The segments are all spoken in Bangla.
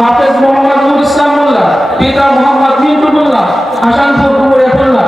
হাফেজ মোহাম্মদ নুর ইসলাম মোল্লা, পিতা মোহাম্মদ মিন্টু মোল্লা হাসানপুর ডুমুরিয়া খুলনা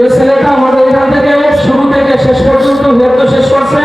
এই ছেলেটা আমাদের এখান থেকে শুরু থেকে শেষ পর্যন্ত হেফজ শেষ করছে।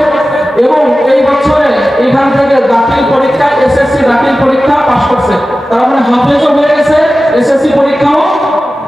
এবং এই বছরে এখান থেকে দাখিল পরীক্ষা, এসএসসি দাখিল পরীক্ষা পাশ করছে। তার মানে হাফেজও হয়ে গেছে, এসএসসি পরীক্ষাও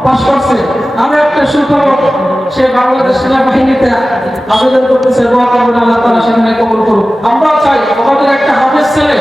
পাশ করছে। আমরা একটা সুখবর, সে বাংলাদেশ সেনাবাহিনীতে আবেদন করতেছে দোয়া করবেন আল্লাহ তাআলা সেখানে কবুল করুক। আমরা চাই আমাদের একটা হাফেজ ছেলে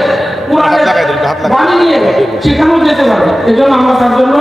হাত লাগাই। বাণী নিয়ে সেখানেও যেতে পারে এই জন্য আমরা তার জন্য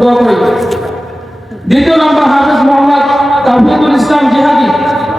দোয়া করি। দ্বিতীয় নম্বর হাফেজ মোহাম্মদ তাফিকুল ইসলাম জিহাদি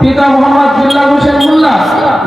পিতা মোহাম্মদ বিল্লাহ হোসেন মোল্লা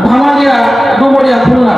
ভামালিয়া ডুমরিয়া খুলনা।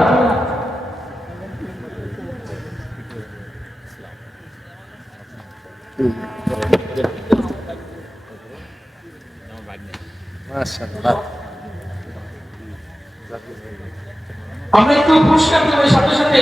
আমরা একটু পুরস্কার দেবো এর সাথে সাথে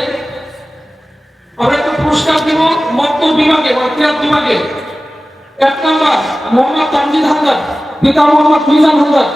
মত্ত বিভাগে মাতৃয়াত বিভাগে। এক নম্বর মোহাম্মদ তামজিদ হালদার পিতা মোহাম্মদ মিজান হালদার।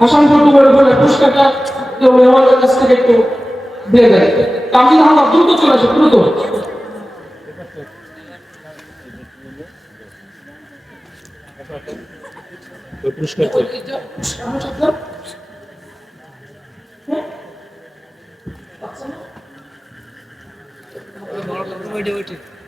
হাসানপুর ডুবরে বলে পুরস্কারটা কেউ আমাদের কাছ থেকে একটু দিয়ে দেয়। তামজিদ হালদার দ্রুত চলে আসে দ্রুত।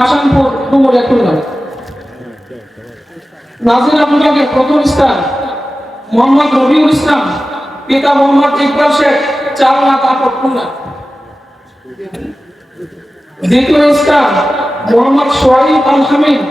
হাসানপুর ডুমুরিয়া খুলনা নাজিরা বিভাগে প্রথম স্থান মোহাম্মদ রবিউল ইসলাম, পিতা মোহাম্মদ ইকবাল শেখ, চালনা তারপর খুলনা। দ্বিতীয় স্থান মোহাম্মদ সোহাইব আল হামিদ,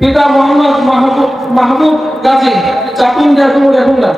পিতা মোহাম্মদ মাহবুব মাহবুব গাজী চাকুন ডুমুরিয়া খুলনা।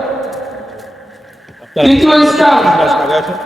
তৃতীয় স্থান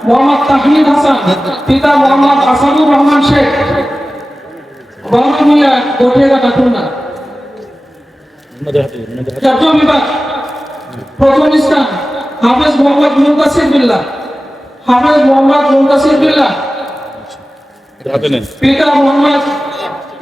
মোহাম্মদ তাহমিদ হাসান, পিতা মোহাম্মদ আসাদুর রহমান শেখ বাংলা গঠিয়াঘাটা খুলনা জাতীয় বিভাগ প্রথম স্থান হাফেজ মোহাম্মদ মুন্তাসির বিল্লাহ হাফেজ মোহাম্মদ মুন্তাসির বিল্লাহ পিতা মোহাম্মদ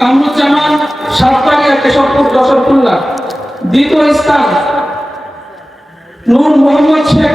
কামরুজ্জামান সাতবাড়িয়া কেশবপুর যশোরকুল্লা। দ্বিতীয় স্থান নূর মোহাম্মদ শেখ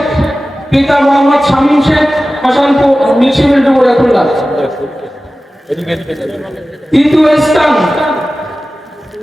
পিতা মোহাম্মদ শামীম শেখ হাসানপুর এদিকে এদিকে। তৃতীয় স্থান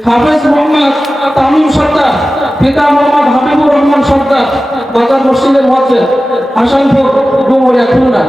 হাফেজ মোহাম্মদ তামিম সর্দার, পিতা মোহাম্মদ হাবিবুর রহমান সর্দার, বাজার মসজিদের মধ্যে হাসানপুর, ডুমুরিয়া, খুলনা।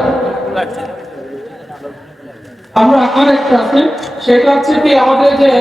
আমরা আরেকটা আছে, সেটা হচ্ছে কি আমাদের যে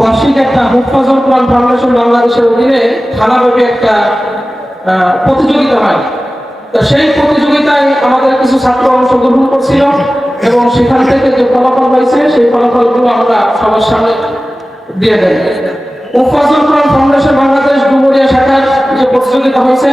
বার্ষিক একটা মুফাজল কোরআন ফাউন্ডেশন বাংলাদেশের অধীনে থানাব্যাপী একটা প্রতিযোগিতা হয়। তা সেই প্রতিযোগিতায় আমাদের কিছু ছাত্র অংশগ্রহণ করছিল এবং সেখান থেকে যে ফলাফল হয়েছে, সেই ফলাফলগুলো আমরা সবার সামনে দিয়ে দেয় মুফাজল কোরআন ফাউন্ডেশন বাংলাদেশ ডুমুরিয়া শাখার যে প্রতিযোগিতা হয়েছে,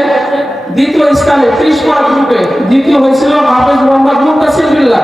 দ্বিতীয় স্থানে ত্রিশ মার্ক গ্রুপে দ্বিতীয় হয়েছিল হাফেজ মোহাম্মদ মুন্তাসির বিল্লাহ,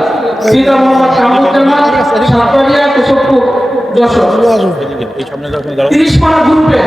পিতা মোহাম্মদ কামরুজ্জামান সাতবাড়িয়া কেশবপুর, যশোর। তিরিশ পাড়া গ্রুপে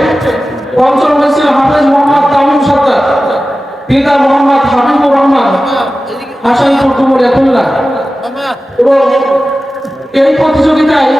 পঞ্চম হয়েছিল হাফেজ মোহাম্মদ তামিম সর্দার পিতা মোহাম্মদ, হাবিবুর রহমান হাসানপুর ডুমুরিয়া খুলনা। এবং এই প্রতিযোগিতায়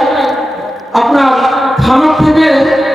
আপনার থানার থেকে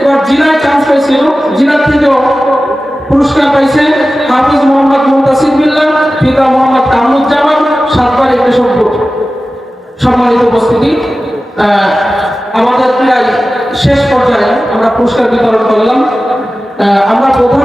এবার জেলায় চান্স পেয়েছিল। জেলার থেকেও পুরস্কার পাইছে হাফিজ মোহাম্মদ মুন্তাসির বিল্লাহ, পিতা মোহাম্মদ কামরুজ্জামান সাতবার একটি সম্পর্ক সম্মানিত উপস্থিতি আমাদের প্রায় শেষ পর্যায়ে আমরা পুরস্কার বিতরণ করলাম। আমরা প্রধান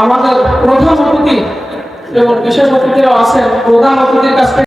আমাদের প্রধান অতিথি এবং বিশেষ অতিথিরাও আছেন প্রধান অতিথির কাছ থেকে